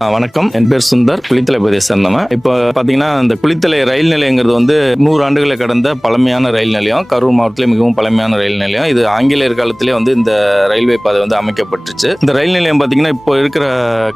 ஆ, வணக்கம். என் பேர் சுந்தர் குளித்தலை பகுதியை சேர்ந்தவன் இப்போ பார்த்தீங்கன்னா இந்த குளித்தலை ரயில் நிலையங்கிறது வந்து நூறு ஆண்டுகளை கடந்த பழமையான ரயில் நிலையம். கரூர் மாவட்டத்திலே மிகவும் பழமையான ரயில் நிலையம். இது ஆங்கிலேயர் காலத்திலே வந்து இந்த ரயில்வே பாதை வந்து அமைக்கப்பட்டுச்சு. இந்த ரயில் நிலையம் பார்த்தீங்கன்னா இப்போ இருக்கிற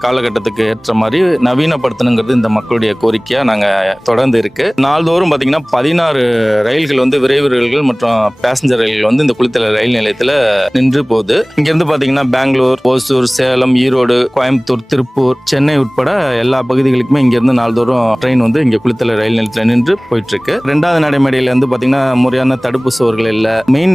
காலகட்டத்துக்கு ஏற்ற மாதிரி நவீனப்படுத்தணுங்கிறது இந்த மக்களுடைய கோரிக்கையாக நாங்கள் தொடர்ந்து இருக்கு. நாள்தோறும் பார்த்தீங்கன்னா பதினாறு ரயில்கள் வந்து விரைவு ரயில்கள் மற்றும் பேசஞ்சர் ரயில்கள் வந்து இந்த குளித்தலை ரயில் நிலையத்தில் நின்று போகுது. இங்கேருந்து பார்த்தீங்கன்னா பெங்களூர் ஓசூர் சேலம் ஈரோடு கோயம்புத்தூர் திருப்பூர் சென்னை உட்பட எல்லா பகுதிகளுக்குமே இங்கேருந்து நாள்தோறும் ட்ரெயின் வந்து இங்கே குளித்தலை ரயில் நிலையத்தில் நின்று போயிட்டு இருக்கு ரெண்டாவது நடைமேடையில வந்து பார்த்தீங்கன்னா முறையான தடுப்பு சுவர்கள் இல்லை. மெயின்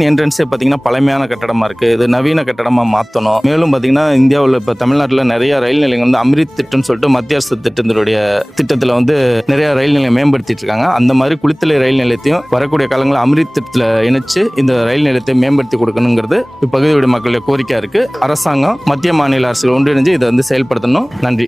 என்ட்ரன்ஸே பார்த்தீங்கன்னா பழமையான கட்டடமா இருக்கு. இது நவீன கட்டடமா மாற்றணும் மேலும் பார்த்தீங்கன்னா இந்தியாவில் இப்போ தமிழ்நாட்டில் நிறைய ரயில் நிலையங்கள் வந்து அமிர்த் திட்டம்னு சொல்லிட்டு மத்திய அரசு திட்டத்தினுடைய திட்டத்தில் வந்து நிறைய ரயில் நிலையம் மேம்படுத்திட்டு இருக்காங்க. அந்த மாதிரி குளித்தலை ரயில் நிலையத்தையும் வரக்கூடிய காலங்களில் அமிர்த் திட்டத்தில் இணைச்சு இந்த ரயில் நிலையத்தை மேம்படுத்தி கொடுக்கணுங்கிறது இப்பகுதியுடைய மக்களுடைய கோரிக்கை இருக்கு. அரசாங்கம் மத்திய மாநில அரசுகள் ஒன்றிணைஞ்சு இதை வந்து செயல்படுத்தணும். நன்றி.